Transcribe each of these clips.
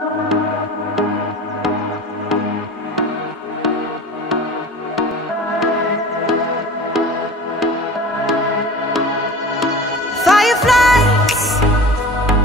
Fireflies,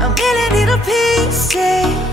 a million little pieces.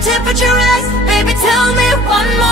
temperature rise. Baby, tell me one more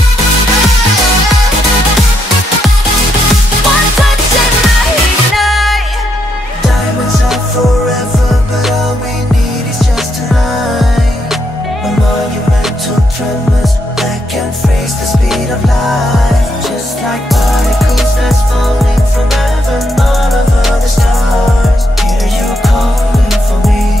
tremors that can freeze the speed of light. Just like particles that's falling from heaven all of the stars. Hear you calling for me,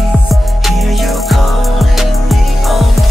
hear you calling me. On the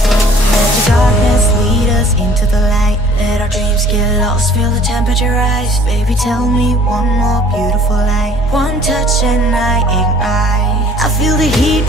Let the darkness lead us into the light. Let our dreams get lost, feel the temperature rise. Baby tell me one more beautiful light One touch and I ignite. I feel the heat